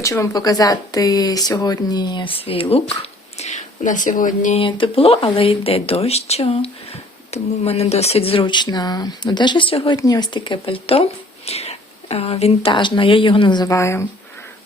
Хочу вам показати сьогодні свій лук. У нас сьогодні тепло, але йде дощ, тому в мене досить зручна одежа сьогодні. Ось таке пальто. Е, Вінтажна, я його називаю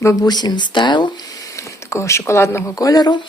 бабусін стайл, такого шоколадного кольору.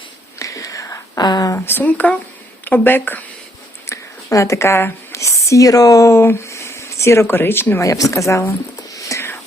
Сумка обек. Вона така сіро, сіро-коричнева, я б сказала.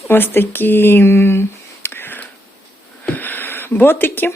Ось такі ботики.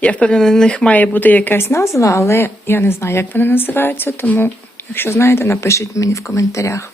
Я впевнена, на них має бути якась назва, але я не знаю, як вони називаються, тому, якщо знаєте, напишіть мені в коментарях.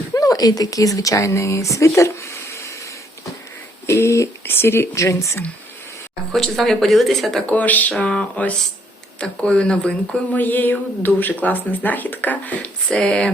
Ну, і такий звичайний світер і сірі джинси. Хочу з вами поділитися також ось такою новинкою моєю. Дуже класна знахідка. Це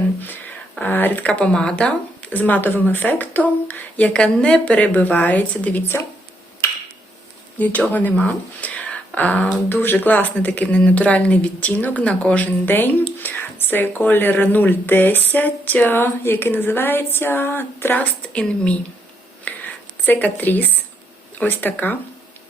рідка помада з матовим ефектом, яка не перебивається. Дивіться, нічого нема. Дуже класний такий ненатуральний відтінок на кожен день. Це колір 010, який називається Trust in Me. Це Катріс. Ось така.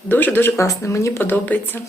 Дуже-дуже класно, мені подобається.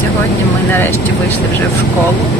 Сьогодні ми нарешті вийшли вже в школу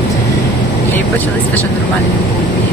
і почалися вже нормальні будні.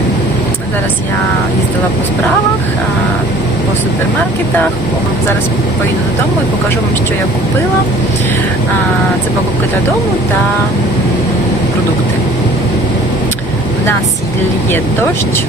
Зараз я їздила по справах, по супермаркетах. Зараз поїду додому і покажу вам, що я купила. Це покупки додому та продукти. В нас є дощ.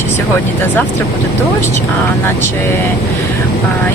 Чи сьогодні та завтра буде дощ, а наче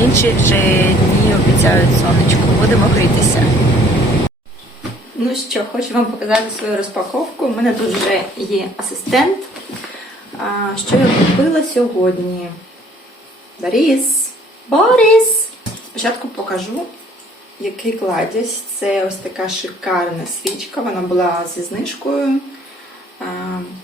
інші вже дні обіцяють сонечко. Будемо грітися. Ну що, хочу вам показати свою розпаковку. У мене тут вже є асистент. А, що я купила сьогодні? Борис! Борис! Спочатку покажу, який кладязь. Це ось така шикарна свічка. Вона була зі знижкою. А,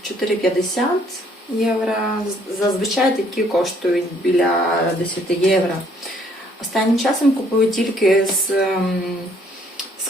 4,50 євро. Зазвичай такі коштують біля 10 євро. Останнім часом купую тільки ем, з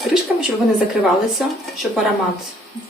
кришками, щоб вони закривалися, щоб аромат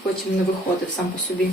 потім не виходив сам по собі.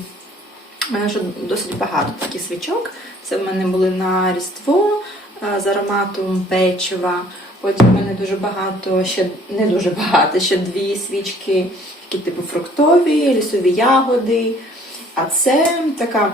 У мене вже досить багато таких свічок. Це в мене були на Різдво е, з ароматом печива. Потім в мене дуже багато, ще не дуже багато, ще дві свічки, які типу фруктові, лісові ягоди. А це така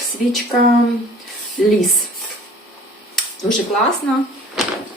свічка ліс. Дуже класна.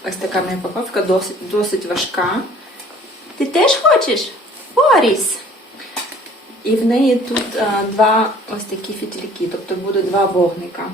Ось така моя упаковка, досить, досить важка. Ти теж хочеш? Боріс! І в неї тут а, два ось такі фітільки, тобто буде два вогника.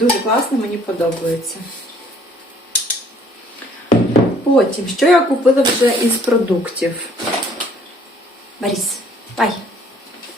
Дуже класно, мені подобається. Потім, що я купила вже із продуктів? Борис, дай.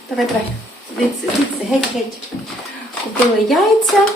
Давай, давай. Дивіться, дивіться, геть, геть. Купила яйця.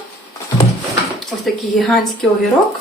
Ось такий гігантський огірок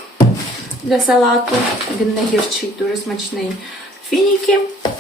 для салату. Він не гірчий, дуже смачний. Фініки. Ем,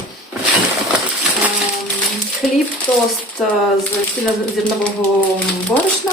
Хліб, тост е, з цільнозернового борошна.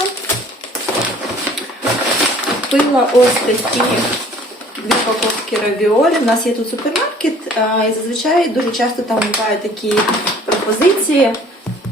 Купила ось такі дві упаковки равіолі. У нас є тут супермаркет, і зазвичай дуже часто там бувають такі пропозиції.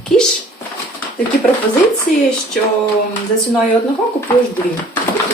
Кіш. Такі пропозиції, що за ціною одного купуєш дві.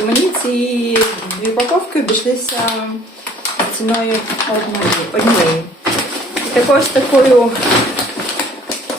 Мені ці дві упаковки обійшлися ціною однієї. І також такою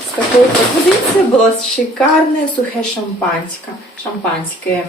з такою пропозицією було шикарне сухе шампанське. шампанське.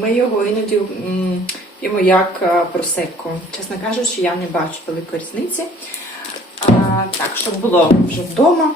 Ми його іноді п'ємо як е, просекко. Чесно кажучи, я не бачу великої різниці. А, так, щоб було вже вдома.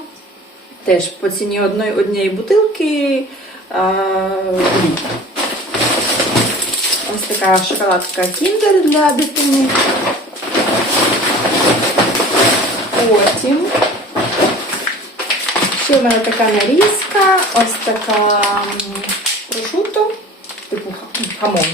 Теж по ціні одної, однієї бутилки а. Ось така шоколадка Kinder для дитини. Потім ще в мене така нарізка, ось така прошутто, типу хамон.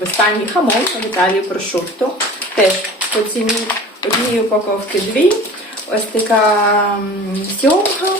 В Іспанії хамон, в Італії прошутто. Теж по ціні однієї упаковки дві. Ось така сьомга.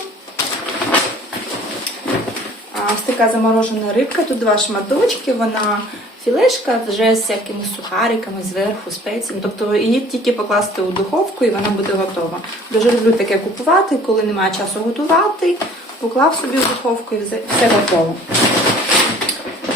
Ось така заморожена рибка, тут два шматочки, вона філешка вже з всякими сухариками зверху, спеціями. Тобто її тільки покласти у духовку і вона буде готова. Дуже люблю таке купувати, коли немає часу готувати. Поклав собі в духовку і все готово.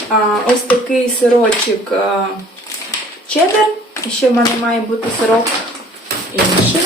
А, ось такий сирочок а, чеддер. І ще в мене має бути сирок інший.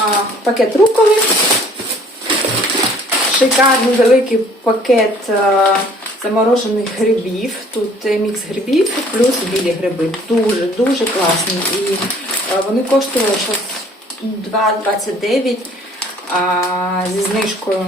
А, пакет руколи. Шикарний великий пакет а, заморожених грибів. Тут е, мікс грибів плюс білі гриби. Дуже, дуже класні. І вони коштували щось 2,29. А зі знижкою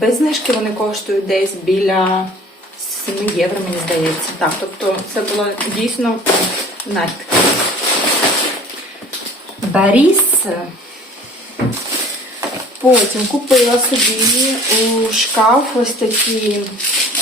без знижки вони коштують десь біля 7 євро, мені здається. Так, тобто це було дійсно знахідка. Баріс. Потім купила собі у шкаф ось такі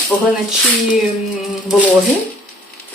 поглиначі м, вологи,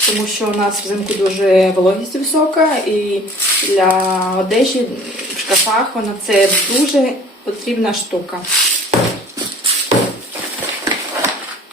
тому що у нас взимку дуже вологість висока, і для одежі в шкафах вона це дуже потрібна штука.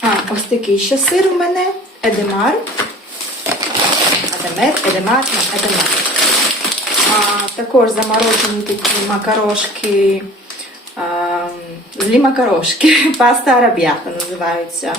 А, ось такий ще сир у мене Едемар. Едемер, Едемар, Едемар. А, також заморожені такі макарошки, злі макарошки, паста арабіата називаються.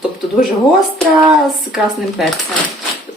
Тобто дуже гостра з красним перцем.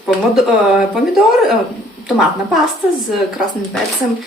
Е, Помідор, е, томатна паста з красним перцем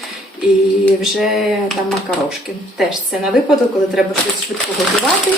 і вже там макарошки. Теж це на випадок, коли треба щось швидко готувати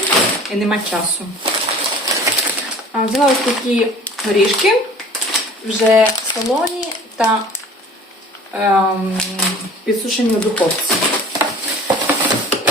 і нема часу. Взяла ось такі горішки, вже солоні та ем, підсушені у духовці.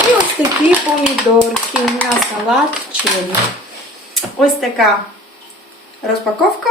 І ось такі помідорки на салат чилі. Ось така розпаковка.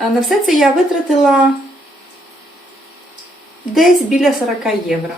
На все це я витратила десь біля 40 євро.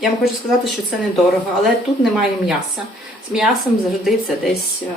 Я вам хочу сказати, що це недорого, але тут немає м'яса. З м'ясом завжди це десь е,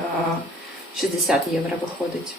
60 євро виходить.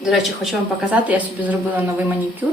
До речі, хочу вам показати, я собі зробила новий манікюр.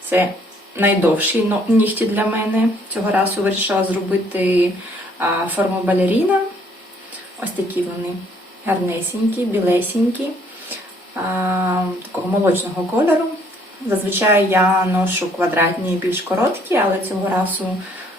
Це найдовші нігті для мене. Цього разу вирішила зробити форму балеріна. Ось такі вони гарнесенькі, білесенькі, а, такого молочного кольору. Зазвичай я ношу квадратні більш короткі, але цього разу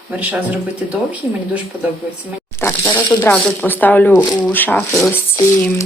вирішила зробити довгі, мені дуже подобаються. Так, зараз одразу поставлю у шафи ось ці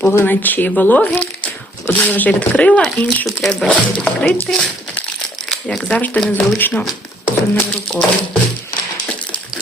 поглиначі вологи. Одну я вже відкрила, іншу треба відкрити. Як завжди, незручно з одною рукою.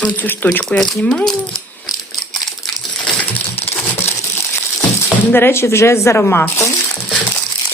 Оцю штучку я знімаю. До речі, вже з ароматом.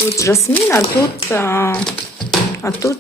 Тут жасмін, а тут, а, а тут,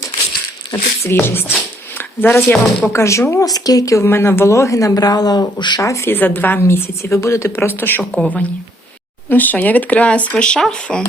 а тут свіжість. Зараз я вам покажу, скільки в мене вологи набрало у шафі за два місяці. Ви будете просто шоковані. Ну що, я відкриваю свою шафу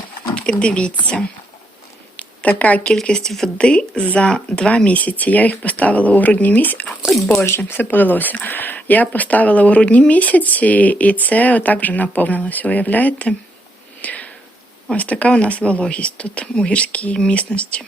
і дивіться. Така кількість води за два місяці. Я їх поставила у грудні місяці. Ой Боже, все полилося. Я поставила у грудні місяці, і це отак вже наповнилося. Уявляєте? Ось така у нас вологість тут у гірській місності.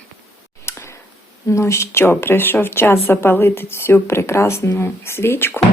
Ну що, прийшов час запалити цю прекрасну свічку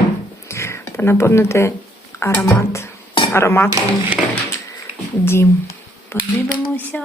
та наповнити аромат, ароматом дім. Подивимося.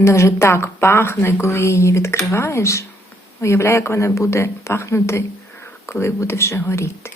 Вона вже так пахне, коли її відкриваєш. Уявляй, як вона буде пахнути, коли буде вже горіти.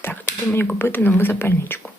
Так, треба мені купити нову запальничку.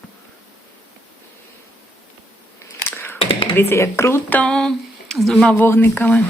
Дивіться, як круто з двома вогниками.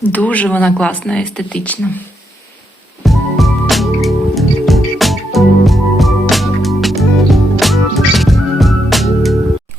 Дуже вона класна, естетична.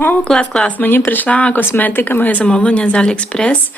О, клас, клас. Мені прийшла косметика, моє замовлення з Aliexpress.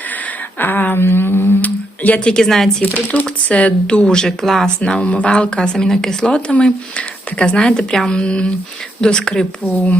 Я тільки знаю цей продукт. Це дуже класна умивалка з амінокислотами. Така, знаєте, прям до скрипу.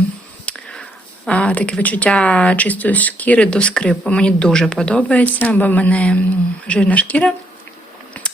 Таке відчуття чистої шкіри до скрипу. Мені дуже подобається, бо в мене жирна шкіра.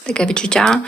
Таке відчуття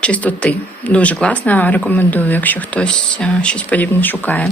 чистоти. Дуже класно. Рекомендую, якщо хтось е, щось подібне шукає.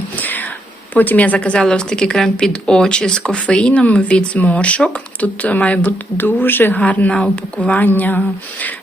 Потім я заказала ось такий крем під очі з кофеїном від зморшок. Тут Тут має бути дуже гарне упакування.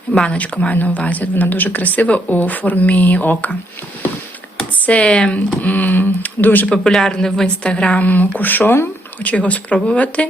Баночка маю на увазі. Вона дуже красива у формі ока. Це м, дуже популярний в інстаграм кушон. Хочу його спробувати.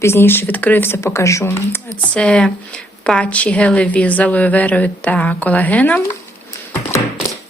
Пізніше відкрився, покажу. Це патчі гелеві з алоє верою та колагеном.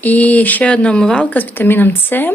І ще одна умивалка з вітаміном С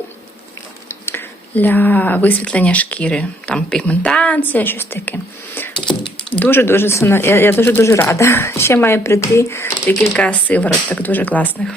для висвітлення шкіри. Там пігментація, щось таке. Дуже-дуже я дуже-дуже рада. Ще має прийти декілька сивороток дуже класних.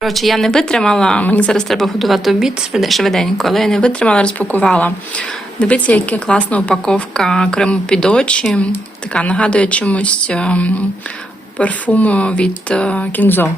Коротше, я не витримала, мені зараз треба готувати обід швиденько, але я не витримала, розпакувала. Дивіться, яка класна упаковка крему під очі. Така нагадує чомусь ем, парфуму від е, кінзо.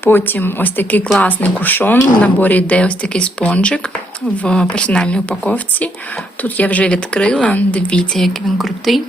Потім ось такий класний кушон. В наборі йде ось такий спонжик в персональній упаковці. Тут я вже відкрила. Дивіться, який він крутий.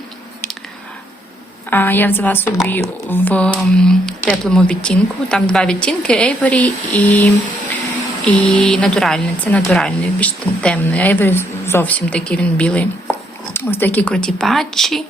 А я взяла собі в теплому відтінку. Там два відтінки Avery і, і натуральний. Це натуральний, більш темний. Avery зовсім такий він білий. Ось такі круті патчі.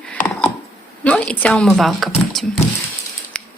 Ну і ця умивалка потім.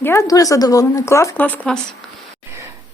Я дуже задоволена. Клас, клас, клас.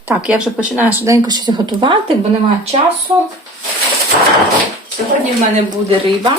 Так, я вже починаю швиденько щось готувати, бо немає часу. Сьогодні в мене буде риба.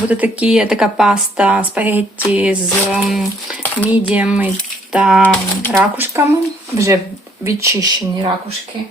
Буде такі, така паста спагетті з ем, мідіями та ракушками, вже відчищені ракушки.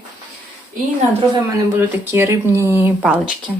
І на друге в мене будуть такі рибні палички.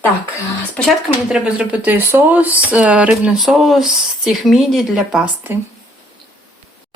Так, спочатку мені треба зробити соус, е, рибний соус з цих міді для пасти.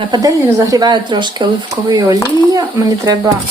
На пательні розігріваю трошки оливкової олії. Мені треба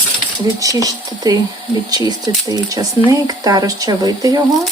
відчистити, відчистити часник та розчавити його,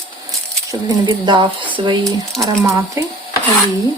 щоб він віддав свої аромати олії.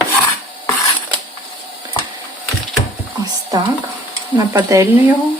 Ось так. На пательню його.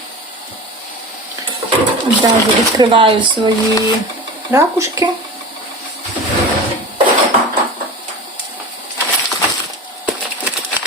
Одразу відкриваю свої ракушки.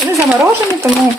Вони заморожені, тому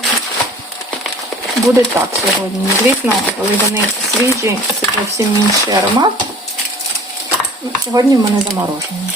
буде так сьогодні. Звісно, коли вони свіжі, це зовсім інший аромат. Ну, Сьогодні в мене заморожені.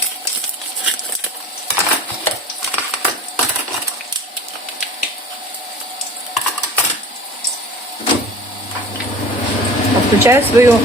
Включаю свою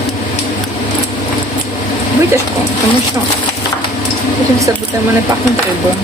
витяжку, тому що потім все буде в мене пахнути рибою.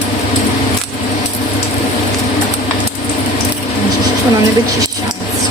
Вона не вичищається,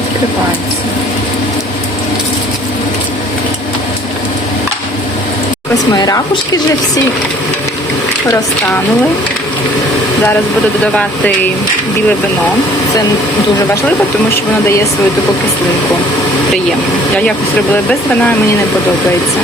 відкривається. Ось мої ракушки вже всі розтанули. Зараз буду додавати біле вино. Це дуже важливо, тому що воно дає свою таку кислинку. Приємну. Я якось робила без вина, і мені не подобається.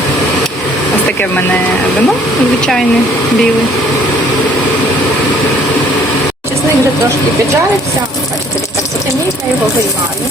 Ось таке в мене вино звичайне, біле. Чесник вже трошки піджарився, бачите, так потемніє, я його виймаю.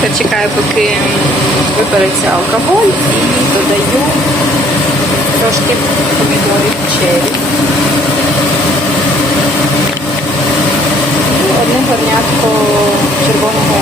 Тепер чекаю, поки випереться алкоголь і додаю трошки помідорів черрі. Одне горнятко червоного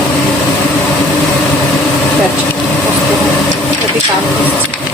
перчика. Просто для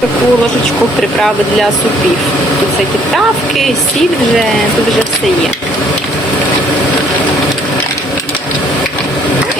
Таку ложечку приправи для супів. Тут всякі травки, сіль вже, тут вже все є.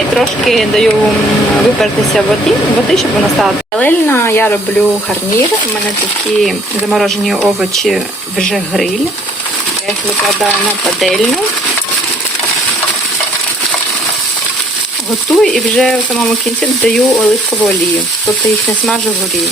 І трошки даю випертися води, води, щоб вона стала паралельно. Я роблю гарнір. У мене такі заморожені овочі вже гриль. Я їх викладаю на пательню. Готую і вже в самому кінці додаю оливкову олію. Тобто їх не смажу в олію.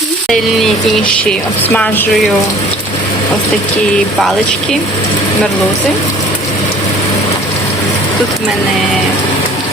Пательні інші обсмажую ось такі палички, мерлузи. Тут в мене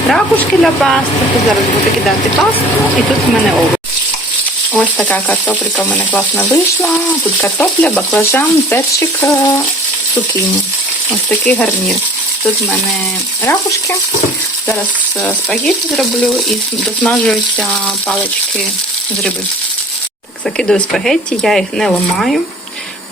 ракушки для пасти, зараз буду кидати пасту, і тут в мене овочі. Ось така картопелька в мене класно вийшла. Тут картопля, баклажан, перчик, е, цукіні. Ось такий гарнір. Тут в мене ракушки. Зараз е, спагетті зроблю і досмажуються палички з риби. Так, закидаю спагетті, я їх не ламаю.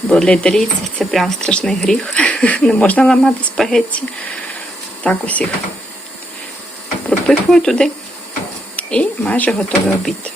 Бо для італійців це прям страшний гріх. Не можна ламати спагетті. Так усіх пропихую туди. І майже готовий обід.